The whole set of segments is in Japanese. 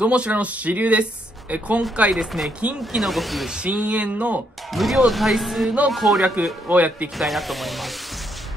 どうも、白の支流です。え今回ですね、近畿の極深淵の無料対数の攻略をやっていきたいなと思います。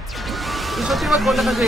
で初手はこんな感じで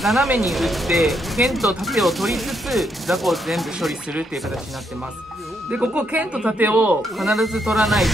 斜めに打って、剣と盾を取りつつ、雑魚を全部処理するっていう形になってます。で、ここ剣と盾を必ず取らないと、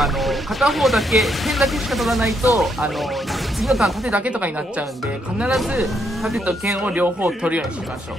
あの、片方だけ、剣だけしか取らないと、あの、次のターン盾だけとかになっちゃうんで、必ず盾と剣を両方取るようにしましょう。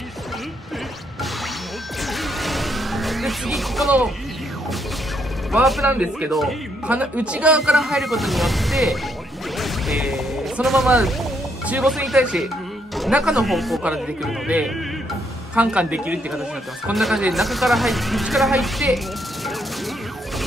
で次ここのワープなんですけど内側から入ることによって、えーそのまま中ボスに対して中の方向から出てくるのでカンカンできるって形になってます。こんな感じで中から入って内から入って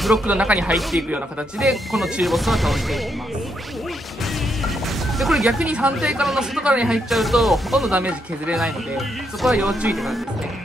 ブロックの中に入っていくような形でこの中ボスは倒していきます。でこれ逆に反対からの外からに入っちゃうとほとんどダメージ削れないのでそこは要注意って感じですね。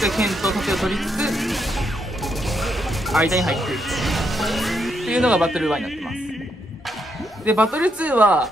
で剣と盾を取りつつ間に入っていく。っていうのがバトル1になってます。でバトル2は、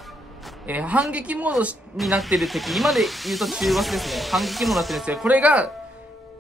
えー反撃モードになってる敵今で言うと中バスですね。反撃モードになってるんですけどこれが、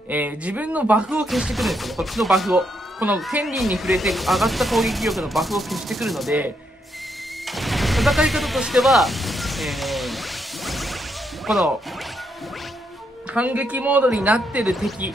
えー自分のバフを消してくるんですよ。こっちのバフを。この権利に触れて上がった攻撃力のバフを消してくるので戦い方としては、えーこの反撃モードになってる敵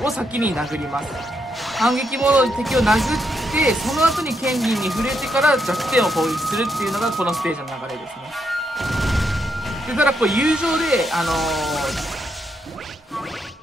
を先に殴ります。反撃モードで敵を殴ってその後に権利に触れてから弱点を攻撃するっていうのがこのステージの流れですね。でただこう友情であのー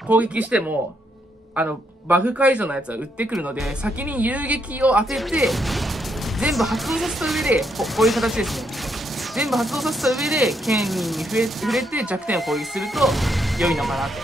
攻撃してもあのバフ解除のやつは撃ってくるので先に遊撃を当てて全部発動させた上でここういう形ですね。全部発動させた上で権利に触れ触れて弱点を攻撃すると良いのかなと。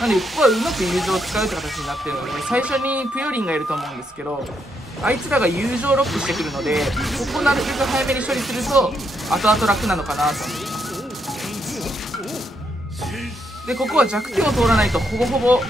なのでここはうまく友情を使うって形になってるので最初にプヨリンがいると思うんですけどあいつらが友情ロックしてくるのでここなるべく早めに処理すると後々楽なのかなと。でここは弱点を通らないとほぼほぼ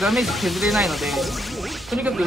ダメージ削れないのでとにかく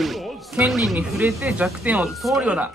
権利に触れて弱点を通るような、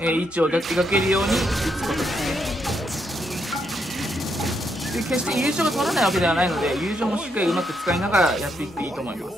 えー位置を描けるように打つことですね。で決して優勝が取らないわけではないので優勝もしっかりうまく使いながらやっていっていいと思います。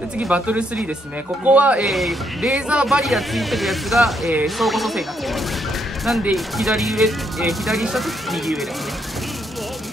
で次バトル3ですね。ここは、えーレーザーバリアついてるやつが、えー相互蘇生になっています。なんで左上、えー左下と右上ですね。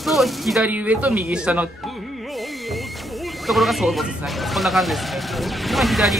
と左上と右下のところが相互蘇生になりますこんな感じですね今左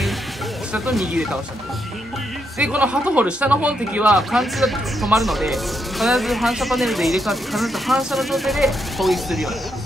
下と右上倒してますでこのハトホール下の方の敵は貫通が止まるので必ず反射パネルで入れ替わって必ず反射の状態で攻撃するようになります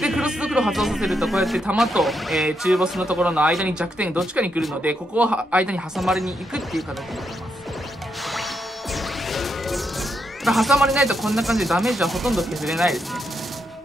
でクロスドクロを発動させるとこうやって弾と、えー中ボスのところの間に弱点どっちかに来るのでここを間に挟まれに行くっていう形。になってます挟まれないとこんな感じでダメージはほとんど削れないですね。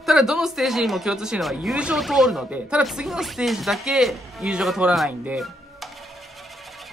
ただどのステージにも共通しているのは友情通るのでただ次のステージだけ友情が通らないんで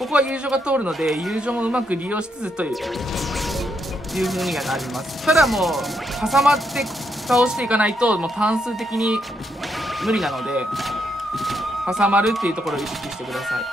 ここは友情が通るので友情もうまく利用しつつといういう風にはなります。ただもう挟まって倒していかないともう単数的に無理なので挟まるっていうところを意識してください。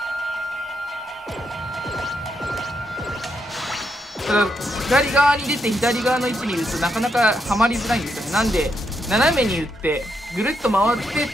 ただ左側に出て左側の位置にいるとなかなかはまりづらいんですよね。なんで斜めに打ってぐるっと回って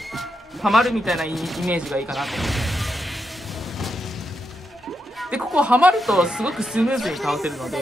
はまるみたいなイメージがいいかなと思いますでここはまるとすごくスムーズに倒せるので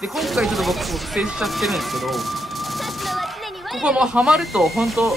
で今回ちょっと僕苦戦しちゃってるんですけどここはもうハマると本当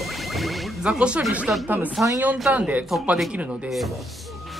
雑魚処理した多分34ターンで突破できるので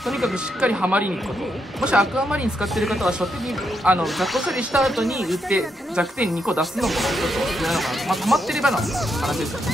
とにかくしっかりハマりに行くこと。もしアクアマリン使ってる方は初手にあの雑魚処理した後に打って弱点2個出すのもちょっとおすすめなのかな。まあ溜まってればの話ですよね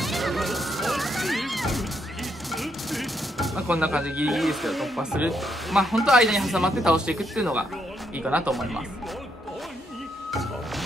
まあ、こんな感じギリギリですけど突破する。まあ本当は間に挟まって倒していくっていうのがいいかなと思います。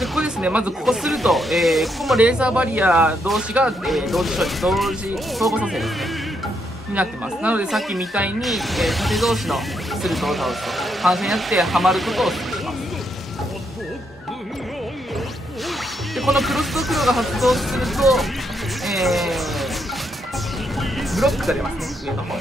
でここですね。まずここすると、えーここもレーザーバリア同士が、えー同時処理同時相互蘇生ですね。になってます。なのでさっきみたいに、えー縦同士のスルトを倒すと反射になってはまることをお勧めしますでこのクロスドクロが発動すると、えーブロックが出ますね上の方。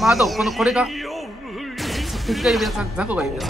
まああとこのこれが敵が指さ雑魚が指さ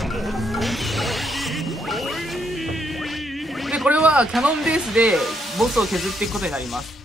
でこれはキャノンベースでボスを削っていくことになります。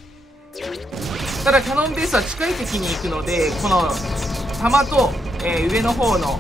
ただキャノンベースは近い敵に行くのでこの弾と、えー、上の方の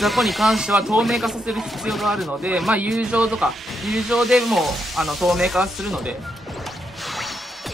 雑魚に関しては透明化させる必要があるのでまあ友情とか友情でもあの透明化するので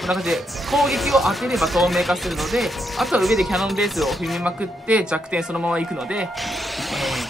こんな感じで攻撃を当てれば透明化するのであとは上でキャノンベースを踏みまくって弱点そのまま行くので、えー、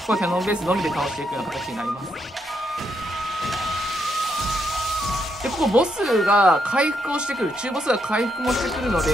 ここはキャノンベースのみで倒していくような形になります。でここボスが回復をしてくる中ボスが回復もしてくるので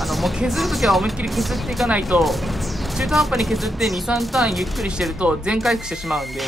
あのもう削るときは思いっきり削っていかないと中途半端に削って23ターンゆっくりしてると全回復してしまうんで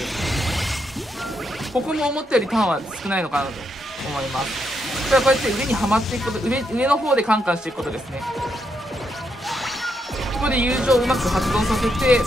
ここも思ったよりターンは少ないのかなと思います。これはこうやって上にはまっていくこと上上の方でカンカンしていくことですね。ここで友情をうまく発動させて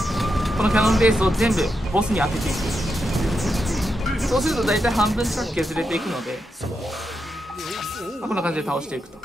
このキャノンベースを全部ボスに当てていく。そうすると大体半分近く削れていくので、まあ、こんな感じで倒していくと。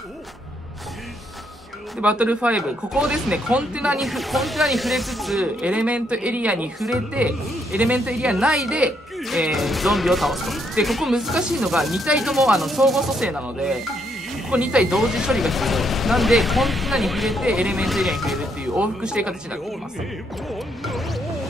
でバトル5ここをですねコンテナにコンテナに触れつつエレメントエリアに触れてエレメントエリア内でえー、ゾンビを倒すと。でここ難しいのが2体ともあの相互蘇生なのでここ2体同時処理が必要。なんでコンテナに触れてエレメントエリアに触れるっていう往復していく形になっています。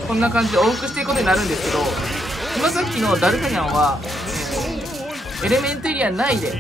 こんな感じで往復していくことになるんですけど今さっきのダルカニャンは、エレメントエリア内で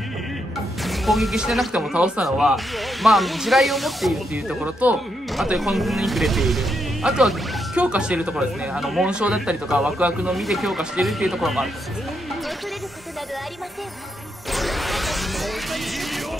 攻撃してなくても倒したのはまあ地雷を持っているっていうところとあとコンテナに触れている。あとは強化しているところですね。あの紋章だったりとかワクワクの実で強化しているっていうところもある。と思います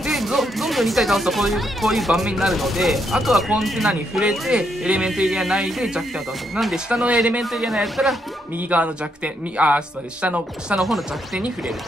でゾンビを2体倒すとこういうこういう盤面になるのであとはコンテナに触れてエレメントエリア内で弱点を倒す。なんで下のエレメントエリア内やったら右側の弱点みあすいません下の下の方の弱点に触れる。と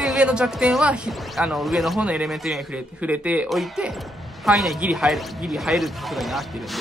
で上の弱点はあの上の方のエレメントエリアに触れて触れておいて範囲内ギリ入るギリ入ることになってるんで。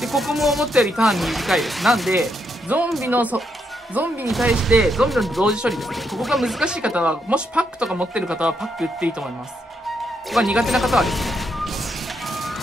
でここも思ったよりターン短いです。なんでゾンビのそゾンビに対してゾンビの同時処理ですね。ここが難しい方はもしパックとか持ってる方はパック打っていいと思います。ここが苦手な方はですね。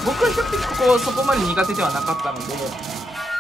僕は比較的ここそこまで苦手ではなかったので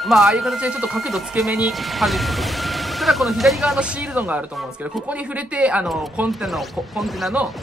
まあああいう形でちょっと角度つけ目に弾くとただこの左側のシールドがあると思うんですけどここに触れてあのコンテナのコンテナの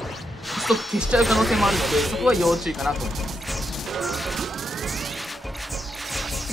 ストック消しちゃう可能性もあるのでそこは要注意かなと思います。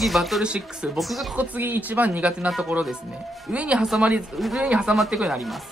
次バトル6僕がここ次一番苦手なところですね。上に挟まり上に挟まっていくようになります。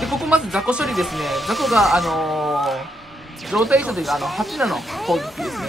でここまず雑魚処理ですね。雑魚があのー、状態異常というかあの8なの攻撃ですね。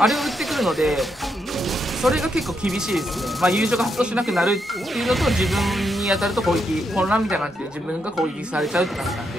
あれを打ってくるのでそれが結構厳しいですね。まあ友情が発動しなくなるっていうのと自分に当たると攻撃混乱みたいな感じで自分が攻撃されちゃうって感じなんで。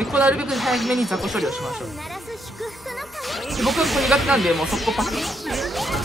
でここなるべく早めに雑魚処理をしましょう。で僕はここ苦手なんでもう速攻パッ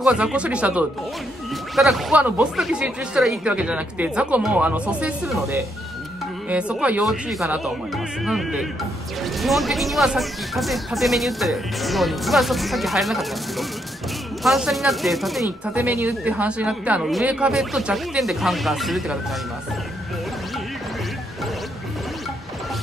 ここは雑魚処理した後ただここはあのボスだけ集中したらいいってわけじゃなくて雑魚もあの蘇生するので、えー、そこは要注意かなと思います。なので基本的にはさっき縦縦目に打ったように今はちょっとさっき入らなかったんですけど反射になって縦に縦目に打って反射になってあの上壁と弱点でカンカンするって形になります。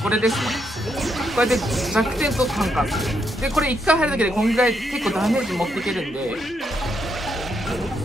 これです。ねこうやって弱点とカンカンする。でこれ1回入るだけでこんぐらい結構ダメージ持っていけるんで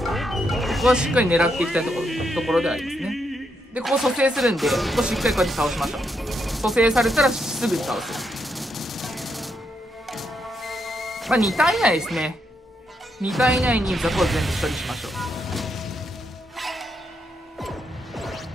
ここはしっかり狙っていきたいところところでありますね。でここ蘇生するんでここしっかりこうやって倒しましょう。蘇生されたらすぐ倒すまあ2体以内ですね。2体以内に雑魚を全部処理しましょう。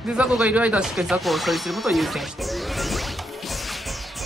で雑魚がいる間はしっかり雑魚を処理することを優先し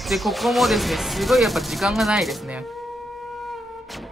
て。でここもですねすごいやっぱ時間がないですね。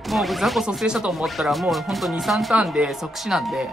もう雑魚蘇生したと思ったらもうほんと23ターンで即死なんで。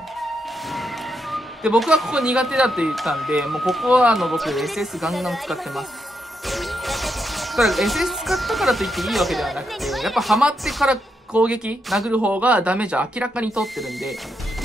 で僕はここ苦手だって言ったんでもうここはあの僕 SS ガンガン使ってます。ただ SS 使ったからといっていいわけではなくてやっぱハマってから攻撃殴る方がダメージは明らかに取ってるんで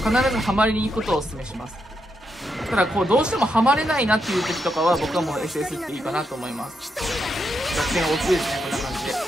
必ずハマりに行くことをお勧めします。ただこうどうしてもハマれないなっていう時とかは僕はもう SS っていいかなと思います。弱点大きいですねこんな感じで。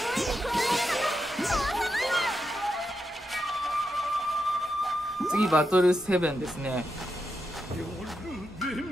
次バトル7ですね。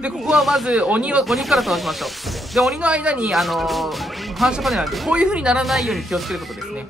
でここはまず鬼を鬼から倒しましょう。で鬼の間にあのー、反射パネルなんでこういう風にならないように気をつけることですね。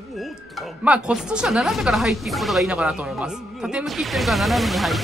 まあコツとしては斜めから入っていくことがいいのかなと思います。縦向きっていうか斜めに入って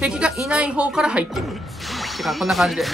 敵がいない方から入っていく。てかこんな感じで。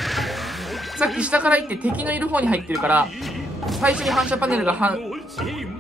さっき下から行って敵のいる方に入ってるから最初に反射パネルが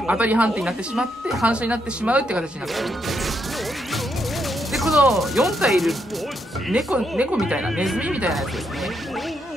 当たり判定になってしまって反射になってしまうって形になってるの4体いる。猫猫みたいなネズミみたいなやつですね。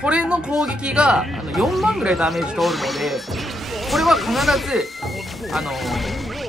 これの攻撃があの4万ぐらいダメージ通るのでこれは必ずあの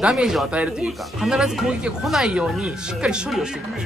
ダメージを与えるというか必ず攻撃が来ないようにしっかり処理をしていきます。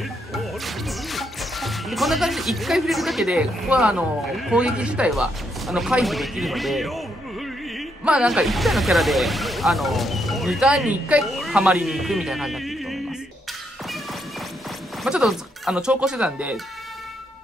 でこんな感じで1回触れるだけでここはあの攻撃自体はあの回避できるのでまあなんか1体のキャラであの2ターンに1回ハマりに行くみたいな感じになっていくと思いますまあ、ちょっとあの長考してたんで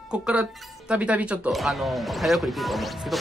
こっからたびたびちょっとあの早送り来ると思うんですけど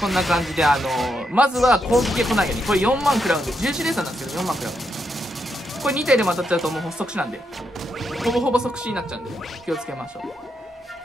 こんな感じであのまずは攻撃が来ないように。これ4万食らうんで11レーサーなんですけど4万食らう。んこれ2体でも当たっちゃうともう即死なんでほぼほぼ即死になっちゃうんで気をつけましょう。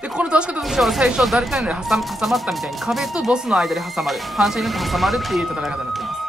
でこの倒し方としては最初誰かに挟挟まったみたいに壁とボスの間で挟まる。反射になって挟まるっていう戦い方になってます。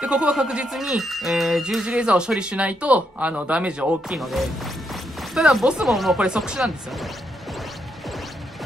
で、ここは確実に、えー、十字レーザーを処理しないと、あの、ダメージは大きいので、ただ、ボスももうこれ即死なんですよね。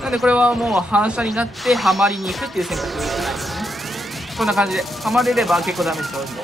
なんで、これはもう反射になって、はまりに行くっていう選択ですね。こんな感じで、はまれれば結構ダメージ取るんで。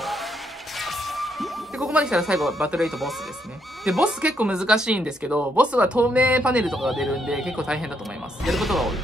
で、ここまで来たら最後、バトルエイトボスですね。で、ボス結構難しいんですけど、ボスは透明パネルとかが出るんで、結構大変だと思います。やることが多いで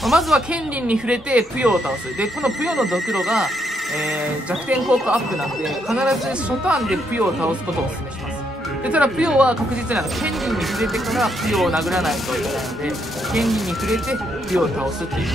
す。まずは、剣輪に触れて、ぷよを倒す。で、このぷよのドクロが、えー、弱点効果アップなので、必ず初ターンでぷよを倒すことをお勧めします。でただ、ぷよは確実なの剣に触れてからぷよを殴らないといけないので、剣輪に触れてぷよを倒すっていう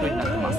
風になってます。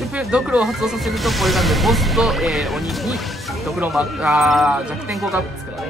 で、ドクロを発動させると、これなんで、ボスと、えー、鬼にドクロマあ弱点効果アップですからね。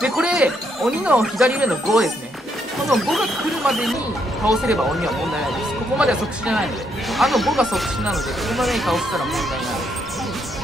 で、これ、鬼の左上の5ですね。この5が来るまでに倒せれば鬼は問題ないです。ここまでは即死じゃないので。あの5が即死なので、ここまでに倒せたら問題ない。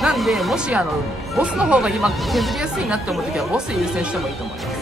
なんで、もしあの、ボスの方が今削りやすいなって思う時は、ボス優先してもいいと思います。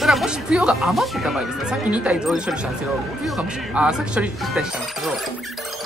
ただ、もしプヨが余ってた場合ですね、さっき2体同時処理したんですけど、プヨがもし、あ、さっき処理1体したんですけど、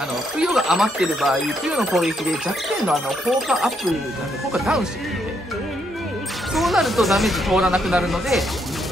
あの、プヨが余ってる場合、プヨの攻撃で弱点のあの、効果アップなんで、効果ダウンしてくるんで、そうなるとダメージ通らなくなるので、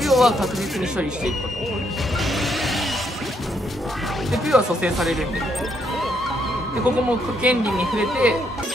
プヨは確実に処理していくこと。で、プヨは蘇生されるんで。で、ここも権利に触れて、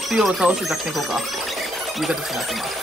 プヨを倒して弱点効果という形になってます。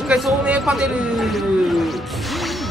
一回透明パネル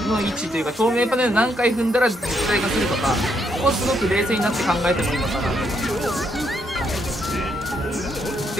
の位置というか、透明パネル何回踏んだら実体化するとか、ここすごく冷静になって考えてもいいのかなと。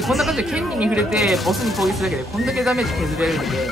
でこんな感じで権利に触れてボスに攻撃するだけでこんだけダメージ削れるので。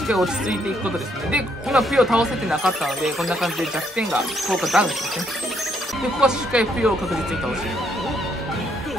しっかり落ち着いていくことですね。で今プヨ倒せてなかったのでこんな感じで弱点が効果ダウンしますね。でここはしっかりプヨを確実に倒して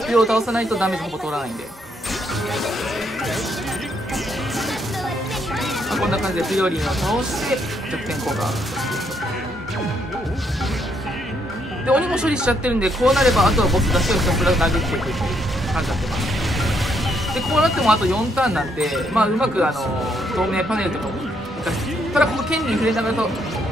プヨを倒さないとダメージほぼ通らないんで。あ、こんな感じでプヨリンを倒して弱点効果で鬼も処理しちゃってるんでこうなればあとはボスだけをひたすら殴っていくっていう感じになってます。でこうなってもあと4ターンなんでまあうまくあの透明パネルとかもただこの剣に触れながらと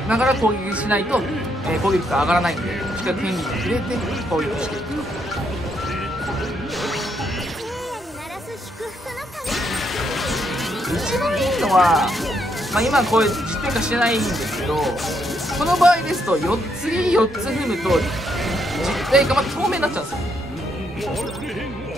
ながら攻撃しないと、えー、攻撃力が上がらないんでしっかり剣に触れて攻撃していくと。一番いいのは、まあ、今こういう実点化してないんですけどこの場合ですと4次4つ踏むと実体化また透明になっちゃうんですよ。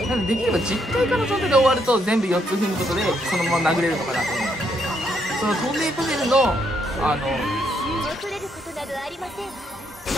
なのでできれば実体化の状態で終わると全部4つ踏むことでそのまま殴れるのかなと思います。その透明パネルのあ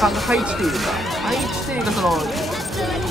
の配置というか配置というかその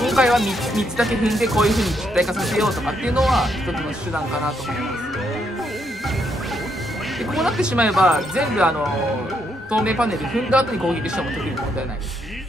今回は 3, 3つだけ踏んでこういう風に実体化させようとかっていうのは一つの手段かなと思います。でこうなってしまえば全部あの透明パネル踏んだ後に攻撃しても特に問題ない。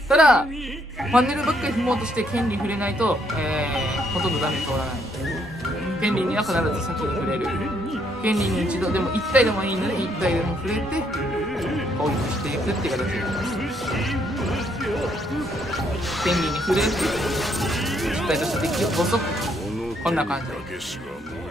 ただパネルばっかり踏もうとして権利触れないと、えー、ほとんどダメージ通らない。権利には必ず先に触れる。権利に一度でも1体でもいいので1体でも触れて攻撃していくっていう形になります。権利に触れて1体として敵をボソッこんな感じ。ね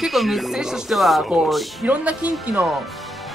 結構ムス選手としてはこういろんな近畿の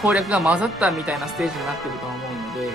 攻略が混ざったみたいなステージになってると思うので、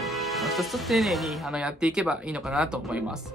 一つ一つ丁寧にあのやっていけばいいのかなと思います。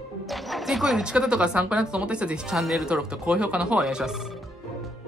ぜひこういう打ち方とか参考になったと思った人はぜひチャンネル登録と高評価の方お願いします。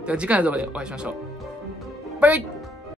では次回の動画でお会いしましょう。バイバイ。